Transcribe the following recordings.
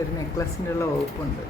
ഒരു നെക്ലസിന്റെ ഉള്ള വകുപ്പുണ്ട്.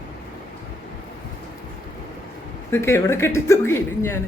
ഇതൊക്കെ എവിടെ കെട്ടി തൂക്കിയിടും ഞാൻ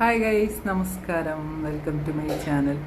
ഹായ് ഗൈസ് നമസ്കാരം. Welcome to my channel.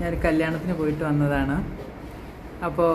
ഞാൻ കല്യാണത്തിന് പോയിട്ട് വന്നതാണ്. അപ്പോൾ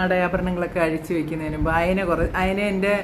ആടയാഭരണങ്ങളൊക്കെ അഴിച്ചു വെക്കുന്നതിന് മുമ്പ് അയനെ കുറേ അയനെ എന്റെ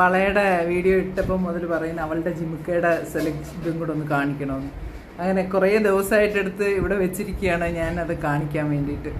വളയുടെ വീഡിയോ ഇട്ടപ്പോൾ മുതൽ പറയുന്ന അവളുടെ ജിമുക്കയുടെ സെലക്ട് ഇതും കൂടെ ഒന്ന് കാണിക്കണമെന്ന്. അങ്ങനെ കുറേ ദിവസമായിട്ടെടുത്ത് ഇവിടെ വെച്ചിരിക്കുകയാണ്. ഞാൻ അത് കാണിക്കാൻ വേണ്ടിയിട്ട്.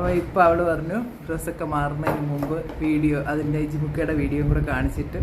അപ്പോൾ ഇപ്പോൾ അവൾ പറഞ്ഞു ഡ്രസ്സൊക്കെ മാറുന്നതിന് മുമ്പ് വീഡിയോ അതിന്റെ ജിമുക്കയുടെ വീഡിയോയും കൂടെ കാണിച്ചിട്ട്.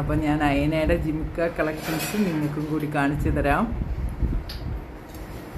അപ്പോൾ ഞാൻ അയനയുടെ ജിമുക്ക കളക്ഷൻസ് നിങ്ങൾക്കും കൂടി കാണിച്ചു തരാം.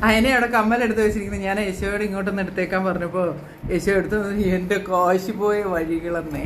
അയനെ അവിടെ കമ്മലെടുത്ത് വെച്ചിരിക്കുന്നത് ഞാൻ യശോയോട് ഇങ്ങോട്ടൊന്ന് എടുത്തേക്കാൻ പറഞ്ഞപ്പോൾ യശോ എടുത്ത് എന്റെ കാശ് പോയ വഴികളെന്നേ.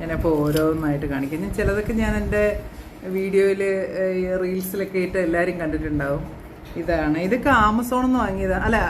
ഞാനപ്പോൾ ഓരോന്നായിട്ട് കാണിക്കുന്നു ചിലതൊക്കെ ഞാൻ എന്റെ വീഡിയോയിൽ റീൽസിലൊക്കെ ഇട്ട് എല്ലാവരും കണ്ടിട്ടുണ്ടാവും. ഇതാണ്. ഇതൊക്കെ ആമസോണിൽ നിന്ന് വാങ്ങിയതാണ് അല്ല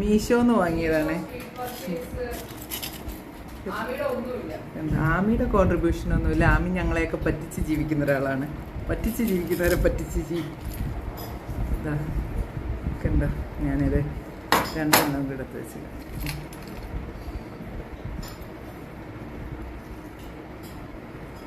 മീഷോ എന്ന് വാങ്ങിയതാണ് ആമിയുടെ കോൺട്രിബ്യൂഷൻ ഒന്നുമില്ല. ആമി ഞങ്ങളെയൊക്കെ പറ്റിച്ച് ജീവിക്കുന്ന ഒരാളാണ്. പറ്റിച്ച് ജീവിക്കുന്നവരെ പറ്റിച്ച് ജീവി ഞാനിത് രണ്ടെണ്ണം കൂടെ എടുത്ത് വെച്ചില്ല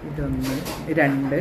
ഇതൊന്ന് രണ്ട്.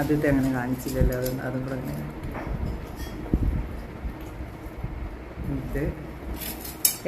ആദ്യത്തെ അങ്ങനെ കാണിച്ചില്ലല്ലോ അതും അതും കൂടെ അങ്ങനെ ഇത്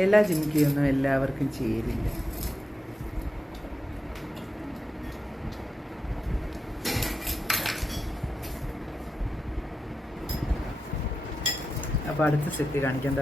എല്ലാ ജിമിക്കൊന്നും എല്ലാവർക്കും ചേരില്ല. അപ്പോൾ അടുത്ത സെറ്റ് കാണിക്കാൻ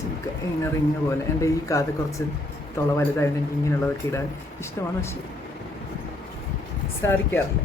ചിക്ക ഇങ്ങനെ റിങ് പോലെ. എന്റെ ഈ കാത് കുറച്ച് തുള വലുതായതുകൊണ്ട് എനിക്ക് ഇങ്ങനെയുള്ളതൊക്കെ ഇടാൻ ഇഷ്ടമാണ്. പക്ഷേ സാധിക്കാറില്ല.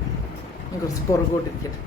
കുറച്ച് പുറകോട്ടിരിക്കട്ടെ.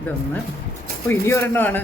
ഇതൊന്ന് അപ്പോൾ ഇനി ഒരെണ്ണമാണ്.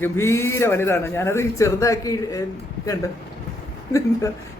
ഗംഭീര വലുതാണ്. ഞാനത് ചെറുതാക്കി കണ്ട്?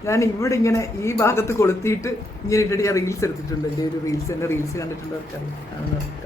ഞാൻ ഇവിടെ ഇങ്ങനെ ഈ ഭാഗത്ത് കൊളുത്തിയിട്ട് ഇങ്ങനെ ഇട്ടിട്ട് ഞാൻ റീൽസ് എടുത്തിട്ടുണ്ട്. എന്റെ ഒരു റീൽസ് എന്റെ റീൽസ് കണ്ടിട്ടുള്ളവർക്കറിയാം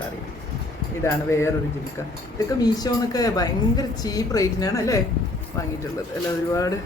അറിയാം ഇതാണ് വേറൊരു ജിമിക്ക. ഇതൊക്കെ മീശോ എന്നൊക്കെ ഭയങ്കര ചീപ്പ് റേറ്റിനാണ് അല്ലേ വാങ്ങിയിട്ടുള്ളത്. അല്ല ഒരുപാട്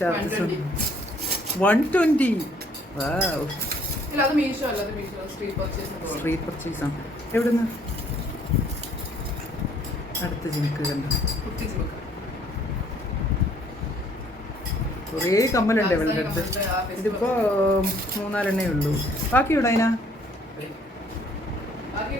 ചാർജസ് വൺ ട്വന്റി സ്ട്രീറ്റ് പർച്ചേസാണ് എവിടുന്ന്? അടുത്ത ജിമിക്ക് കണ്ടു കുറേ കമ്മലുണ്ട് ഇവളുടെ അടുത്ത്. ഇതിപ്പോ മൂന്നാലെണ്ണേ ഉള്ളൂ. ബാക്കി ഇവിടെ അതിനാ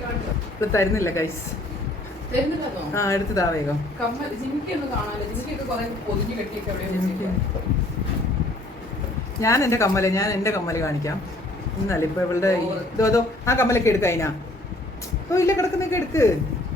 കാണിച്ചോ തരുന്നില്ല കൈസ് ആ എടുത്ത് താ വേഗം. ഞാൻ എന്റെ കമ്മൽ ഞാൻ എന്റെ കമ്മൽ കാണിക്കാം. ഇന്നല്ല ഇപ്പൊ ഇവളുടെ ഇതോ ആ കമ്മലൊക്കെ എടുക്കാം അതിനാ ഓ ഇല്ല കിടക്കുന്നൊക്കെ എടുക്ക്.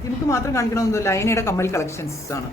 നമുക്ക് മാത്രം കാണിക്കണമെന്നില്ല ലൈനയുടെ കമ്മൽ കളക്ഷൻസ് ആണ്.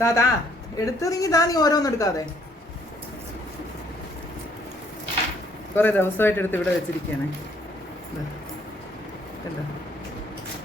താതാ താ നീ താ നീ ഓരോന്നും എടുക്കാതെ. കുറെ ദിവസമായിട്ട് എടുത്ത് ഇവിടെ വെച്ചിരിക്കുകയാണ്.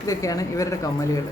ഇതൊക്കെയാണ് ഇവരുടെ കമ്മലുകൾ.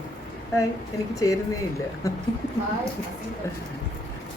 എനിക്ക് ചേരുന്നേ ഇല്ല.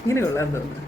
ഇങ്ങനെ കൊള്ളാൻ തോന്നുന്നു.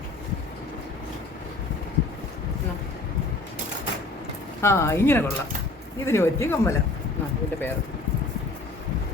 ആ ഇങ്ങനെ കൊള്ളാം. ഇതിന് പറ്റിയ കമ്മല. ആ, പേര്.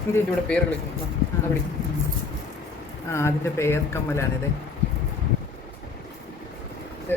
ഇതിന്റെ ഇവിടെ പേര് വിളിക്കുന്നു ആ, അവിടെ. ആ അതിന്റെ പേർ കമ്മലാണിത് ഇത്.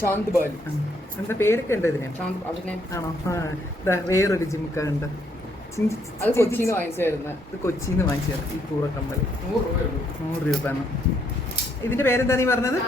ചാന്ത് ബാലി. എന്താ പേരൊക്കെ ഉണ്ട് ഇതിന്? ചാന്ത് അതിനെ ആണോ? ഇതാ വേറൊരു ജിമുക്ക ഉണ്ട് അത് കൊച്ചിന്ന് വാങ്ങിച്ചായിരുന്നു ഇത് കൊച്ചിന്ന് വാങ്ങിച്ചത് ഈ പൂറ കമ്മൽ നൂറ് രൂപ നൂറ് രൂപ ഇതിന്റെ പേരെന്താ നീ പറഞ്ഞത്?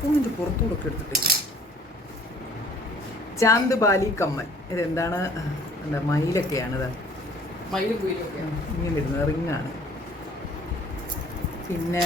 പൂവിന്റെ പുറത്തൂടൊക്കെ എടുത്തിട്ട്. ചാന്ത് ബാലി കമ്മൽ. ഇതെന്താണ്? എന്താ മയിലൊക്കെയാണ് ഇതാ. മയിലും കുയിലും ഇങ്ങനെ ഇടുന്നത് റിങ്ങാണ്. പിന്നെ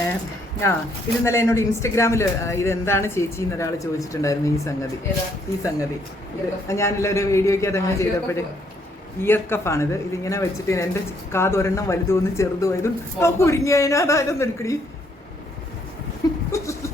ആ ഇത് ഇന്നലെ എന്നോട് ഇൻസ്റ്റഗ്രാമിൽ ഇതെന്താണ് ചേച്ചി എന്നൊരാൾ ചോദിച്ചിട്ടുണ്ടായിരുന്നു ഈ സംഗതി. ഈ സംഗതി. ഞാനെല്ലാം ഒരു വീഡിയോയ്ക്ക് അതങ്ങനെ ചെയ്തപ്പോഴേ. ഇയർ കഫാണിത് ഇതിങ്ങനെ വെച്ചിട്ട് എന്റെ കാത് ഒരെണ്ണം വലുതും ഒന്ന് ചെറുതും ഇതും ആ കുരുങ്ങിയതിനകത്തായിട്ടൊന്നും എടുക്കടി.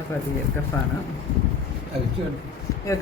അപ്പൊ അത് ഇയർ കഫാണ്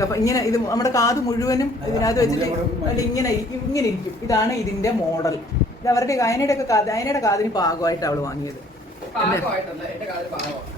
കഫ് ഇങ്ങനെ ഇത് നമ്മുടെ കാത് മുഴുവനും ഇതിനകത്ത് വെച്ചിട്ട് അല്ല ഇങ്ങനെ ഇങ്ങനെ ഇരിക്കും. ഇതാണ് ഇതിന്റെ മോഡൽ. ഇത് അവരുടെ അയനയുടെ ഒക്കെ കാത് അയനയുടെ കാതിന് പാകമായിട്ട് അവൾ വാങ്ങിയത്.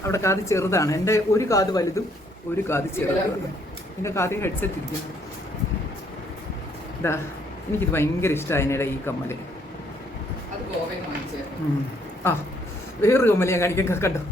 അവിടെ കാത് ചെറുതാണ്. എന്റെ ഒരു കാത് വലുതും ഒരു കാത് ചെറുതും. എന്റെ കാതിൽ ഹെഡ്സെറ്റ് ഇരിക്കും. ഇതാ എനിക്കിത് ഭയങ്കര ഇഷ്ടമായി അയനയുടെ ഈ കമ്മൽ. ആ വേറൊരു കമ്മൽ ഞാൻ കാണിക്കാൻ കണ്ടോ?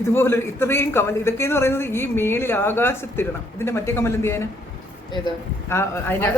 ഇതുപോലെ ഇത്രയും കമൽ ഇതൊക്കെ എന്ന് പറയുന്നത് ഈ മേളിൽ ആകാശത്തിടണം ഇതിന്റെ മറ്റേ കമൽ എന്ത് ചെയ്യാന്? ആ അതിന്റെ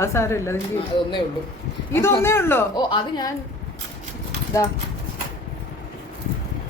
അത് സാരമില്ല ഇതൊന്നേ ഉള്ളോ? ഓ അത് ഞാൻ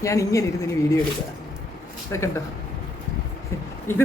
ഞാൻ ഇങ്ങനെ ഇരുന്ന് ഇനി വീഡിയോ എടുക്കുക. ഇതൊക്കെ ഉണ്ടോ ഇത്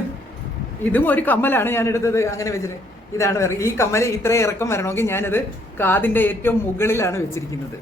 ഇതും ഒരു കമ്മലാണ് ഞാൻ എടുത്തത്. അങ്ങനെ വെച്ചിട്ട് ഇതാണ് വേറെ. ഈ കമ്മൽ ഇത്രയും ഇറക്കം വരണമെങ്കിൽ ഞാനത് കാതിന്റെ ഏറ്റവും മുകളിലാണ് വെച്ചിരിക്കുന്നത്.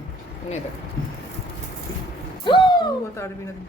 വീണത്.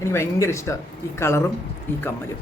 എനിക്ക് ഭയങ്കര ഇഷ്ടമാണ് ഈ കളറും ഈ കമ്മലും.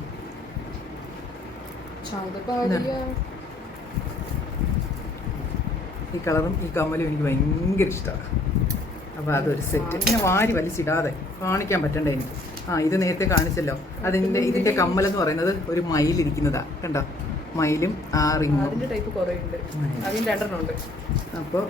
ഈ കളറും ഈ കമ്മലും എനിക്ക് ഭയങ്കര ഇഷ്ടമാണ് അപ്പോൾ അതൊരു സെറ്റ് ഇങ്ങനെ വാരി വലിച്ചിടാതെ കാണിക്കാൻ പറ്റണ്ടേ എനിക്ക്. ആ ഇത് നേരത്തെ കാണിച്ചല്ലോ. അതിന്റെ ഇതിന്റെ കമ്മലെന്ന് പറയുന്നത് ഒരു മയിലിരിക്കുന്നതാ കണ്ടോ? മയിലും ആ റിങ്ങും. അതിന്റെ ടൈപ്പ് കുറെ ഉണ്ട്. അപ്പോൾ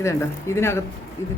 ഇതുണ്ട ഇതിനകത്ത് ഇത്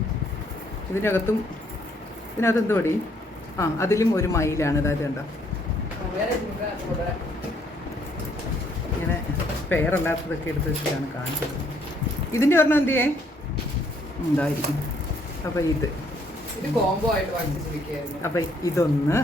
ഇതിനകത്തും ഇതിനകത്ത് എന്ത് പടി? ആ അതിലും ഒരു മയിലാണ്. അതായത് കണ്ടോ. ഇങ്ങനെ പെയറല്ലാത്തതൊക്കെ എടുത്ത് വെച്ചിട്ടാണ് കാണിച്ചത്. ഇതിന്റെ ഒരെണ്ണം എന്ത് ചെയ്യേ? ഉണ്ടായിരിക്കും അപ്പോൾ ഇത്. കോംബോ ആയിട്ട് അപ്പം ഇതൊന്ന്.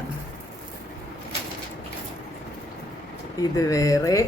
ഇത് വേറെ.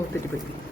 ഓത്തിട്ട് ഒന്ന്.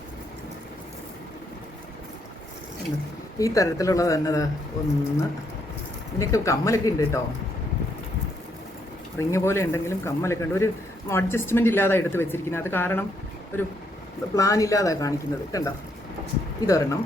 ഈ തരത്തിലുള്ളത് തന്നെതാ. ഒന്ന്. ഇതിനൊക്കെ കമ്മലൊക്കെ ഉണ്ട് കേട്ടോ റിങ് പോലെ ഉണ്ടെങ്കിലും കമ്മലൊക്കെ ഉണ്ട്. ഒരു അഡ്ജസ്റ്റ്മെന്റ് ഇല്ലാതെ എടുത്ത് വെച്ചിരിക്കുന്നത്. അത് കാരണം ഒരു പ്ലാൻ ഇല്ലാതെ കാണിക്കുന്നത്. കണ്ട? ഇതൊരെണ്ണം.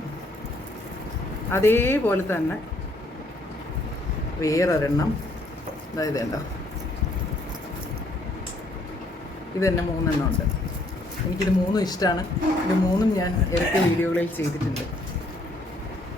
അതേപോലെ തന്നെ വേറൊരെണ്ണം. അതായത് ഉണ്ടോ ഇത് തന്നെ മൂന്നെണ്ണം ഉണ്ട്. എനിക്കിത് മൂന്നും ഇഷ്ടമാണ് ഇത് മൂന്നും ഞാൻ ഇടയ്ക്ക് വീഡിയോകളിൽ ചെയ്തിട്ടുണ്ട് ഇനി ഇത് ഒരു കമ്മൽ. അതിന്റെ ഒന്ന് പൊട്ടിപ്പോയി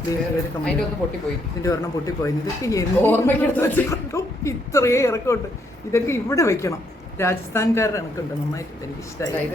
ഇതിന്റെ ഒരെണ്ണം പൊട്ടിപ്പോയി. ഇതൊക്കെ എന്ത് ഓർമ്മയ്ക്ക് എടുത്ത് വെച്ച്. കണ്ടോ? ഇത്രയും ഇറക്കമുണ്ട്. ഇതൊക്കെ ഇവിടെ വെക്കണം. രാജസ്ഥാൻകാരുടെ കണക്കുണ്ട് നന്നായിട്ട് എനിക്ക് ഇഷ്ടമായി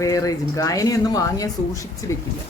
വേറെ ജിങ്ക അയനെയൊന്നും വാങ്ങിയാൽ സൂക്ഷിച്ച് വെക്കില്ല.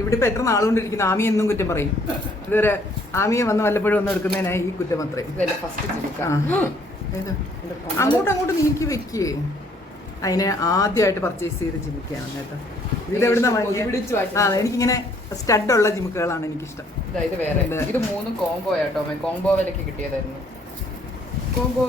ഇവിടെ ഇപ്പൊ എത്ര നാളുകൊണ്ടിരിക്കുന്ന? ആമിയെ എന്നും കുറ്റം പറയും. ഇതുവരെ ആമിയെ വന്ന് വല്ലപ്പോഴും ഒന്ന് എടുക്കുന്നതിനായി ഈ കുറ്റം അത്രയും? അങ്ങോട്ട് അങ്ങോട്ട് നീക്കി വെക്കേ. അതിനെ ആദ്യമായിട്ട് പർച്ചേസ് ചെയ്ത ജിമിക്കാണ് കേട്ടോ. ഇത് എവിടുന്ന. ആ എനിക്കിങ്ങനെ സ്റ്റഡ് ഉള്ള ജിമുക്കുകളാണ് എനിക്കിഷ്ടം. ഇതാ, ഇത് വേറെ. ഇത്. മൂന്ന് കോംബോ ആട്ടോ കോംബോ വിലക്ക് കിട്ടിയതായിരുന്നു. കോംബോ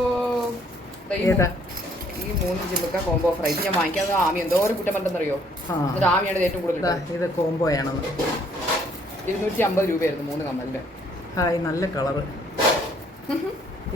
ഏതാ? ഈ മൂന്ന് ജിമ്മക്ക കോംബോ ഫ്രൈ ഇത് ഞാൻ വാങ്ങിക്കാതെ ആമി. എന്തോ ഒരു കുറ്റം പറ്റുന്നറിയോ എന്നിട്ട് ആമിയാണ് ഏറ്റവും കൂടുതൽ ഇത് കോംബോ കോംബോയാണെന്ന് ഇരുന്നൂറ്റി അമ്പത് രൂപയായിരുന്നു മൂന്ന് കമ്മലിന്റെ. ഹായ് നല്ല കളറ്.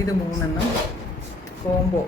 ഇത് മൂന്നെണ്ണം. കോംബോ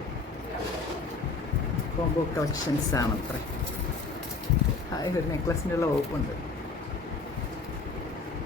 കോംബോ കളക്ഷൻസ് ആണ് അത്ര ഒരു നെക്ലസിന്റെ ഉള്ള വകുപ്പുണ്ട്.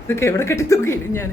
ഇതൊക്കെ എവിടെ കെട്ടി തൂക്കിയില്ല ഞാൻ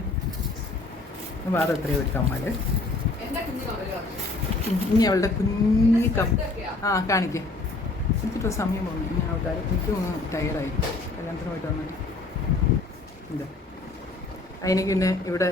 വേറെ എത്രയോ വെക്കാൻ കമ്മൽ. ഇനി അവളുടെ കുഞ്ഞി കം ആ കാണിക്കാം. എനിക്കിപ്പോൾ സമയം പോകുന്നു ഇനി ആൾക്കാർ എനിക്ക് ടയർഡായി കല്യാണത്തിന് പോയിട്ട് വന്നിട്ട്. എന്താ അതിനക്ക് പിന്നെ ഇവിടെ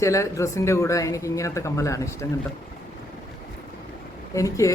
ചില ഡ്രസ്സിന്റെ കൂടെ എനിക്ക് ഇങ്ങനത്തെ കമ്മലാണ് ഇഷ്ടം കണ്ടോ? എനിക്ക്.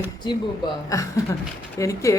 എനിക്ക്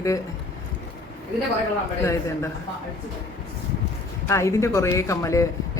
ഇത്. ആ ഇതിന്റെ കുറേ കമ്മൽ.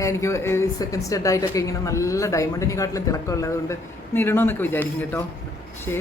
എനിക്ക് സെക്കൻഡ് സ്റ്റെഡ് ആയിട്ടൊക്കെ ഇങ്ങനെ നല്ല ഡയമണ്ടിനെക്കാട്ടിലും തിളക്കമുള്ളത് കൊണ്ട് ഇടണമെന്നൊക്കെ വിചാരിക്കും കേട്ടോ. പക്ഷേ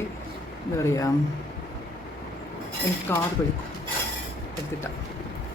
എന്താ പറയുക എനിക്ക് കാർഡ് പഴുക്കും എടുത്തിട്ടാ.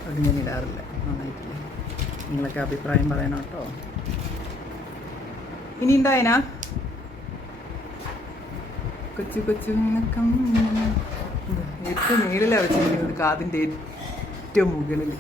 അതുകൊണ്ട് ഞാൻ ഇടാറില്ല. നന്നായിട്ടില്ല? നിങ്ങളൊക്കെ അഭിപ്രായം പറയണം കേട്ടോ. ഇനി ഉണ്ടായനാ കൊച്ചു കൊച്ചു ഏറ്റവും മേളിലാണ് വെച്ചിരിക്കുന്നത് കാതിന്റെ ഏറ്റവും മുകളിൽ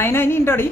അതിന് ഇനി ഉണ്ടോടി.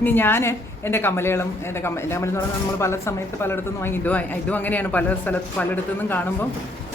ഇനി ഞാൻ എന്റെ കമ്മലുകളും എന്റെ കമ്മ എന്റെ കമ്മലെന്ന് പറഞ്ഞാൽ നമ്മൾ പല സമയത്ത് പലയിടത്തുനിന്ന് വാങ്ങി ഇതും ഇതും അങ്ങനെയാണ് പല സ്ഥലത്ത് പലയിടത്തു നിന്നും കാണുമ്പോൾ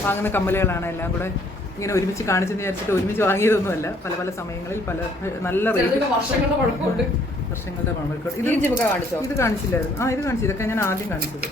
വാങ്ങുന്ന കമ്മലുകളാണ് എല്ലാം കൂടെ ഇങ്ങനെ ഒരുമിച്ച് കാണിച്ചെന്ന് വിചാരിച്ചിട്ട് ഒരുമിച്ച് വാങ്ങിയതൊന്നുമല്ല. പല പല സമയങ്ങളിൽ പല നല്ല റേറ്റ്. വർഷങ്ങളുടെ പഴക്കമുണ്ട്. വർഷങ്ങളുടെ പഴക്കം ഇത് കാണിച്ചില്ലായിരുന്നു. ആ ഇത് കാണിച്ചു ഇതൊക്കെ ഞാൻ ആദ്യം കാണിച്ചത്.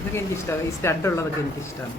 ഇതൊക്കെ എനിക്ക് ഇഷ്ടമാണ് ഈ സ്റ്റഡ് ഉള്ളതൊക്കെ എനിക്ക് ഇഷ്ടമാണ്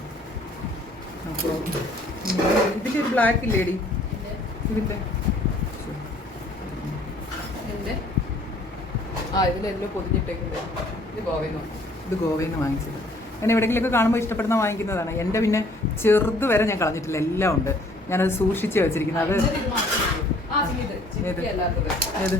അപ്പോൾ ഇതിന്റെ ഒരു ബ്ലാക്ക് ഇല്ലേടി? ഇതിന്റെ ആ ഇതിലെല്ലാം പൊതിഞ്ഞിട്ടേക്കുന്നത് ഇത് ഗോവയിൽ ഇത് ഗോവയിൽ നിന്ന് വാങ്ങിച്ചത്. ഞാൻ എവിടെയെങ്കിലുമൊക്കെ കാണുമ്പോൾ ഇഷ്ടപ്പെടുന്ന വാങ്ങിക്കുന്നതാണ്. എന്റെ പിന്നെ ചെറുത് വരെ ഞാൻ കളഞ്ഞിട്ടില്ല. എല്ലാം ഉണ്ട്. ഞാനത് സൂക്ഷിച്ച് വെച്ചിരിക്കുന്നത്. അത് ആ ഇത്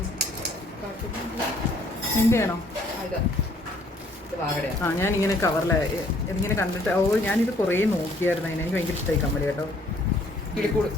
ഏത് ആ, ഞാൻ ഇങ്ങനെ കവറിൽ ഇതിങ്ങനെ കണ്ടിട്ട് ഓ ഞാനിത് കുറേ നോക്കിയായിരുന്നു അതിന്. എനിക്ക് ഭയങ്കര ഇഷ്ടമായി കമ്മൽ കേട്ടോ. കിളിക്കൂട്.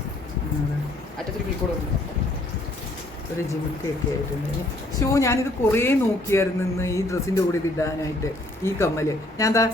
ഒരു ജിമിക്കൊക്കെ ആയിരുന്നു ഷോ ഞാനിത് കുറേ നോക്കിയായിരുന്നു ഇന്ന് ഈ ഡ്രസ്സിന്റെ കൂടെ ഇത് ഇടാനായിട്ട് ഈ കമ്മൽ. ഞാൻ എന്താ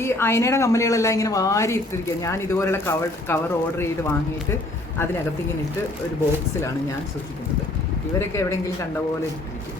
ഈ അയനയുടെ കമ്മലുകളെല്ലാം ഇങ്ങനെ വാരി ഇട്ടിരിക്കുക ഞാൻ ഇതുപോലെയുള്ള കവർ കവർ ഓർഡർ ചെയ്ത് വാങ്ങിയിട്ട് അതിനകത്ത് ഇങ്ങനെ ഇട്ട് ഒരു ബോക്സിലാണ് ഞാൻ സൂക്ഷിക്കുന്നത്. ഇവരൊക്കെ എവിടെയെങ്കിലും കണ്ട പോലെ ഇട്ടിരിക്കും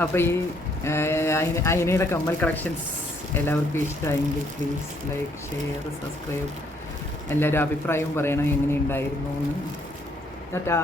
അപ്പോൾ ഈ അയനയുടെ കമ്മൽ കളക്ഷൻസ് എല്ലാവർക്കും ഇഷ്ടമായെങ്കിൽ പ്ലീസ് ലൈക്ക് ഷെയർ സബ്സ്ക്രൈബ് എല്ലാവരും അഭിപ്രായവും പറയണം എങ്ങനെയുണ്ടായിരുന്നു എന്ന്. ടാറ്റാ.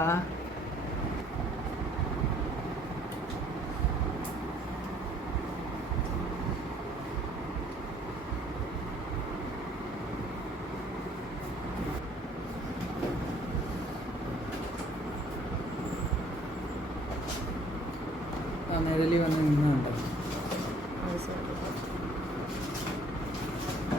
ആ നിഴലി വന്ന് നിന്നുണ്ടോ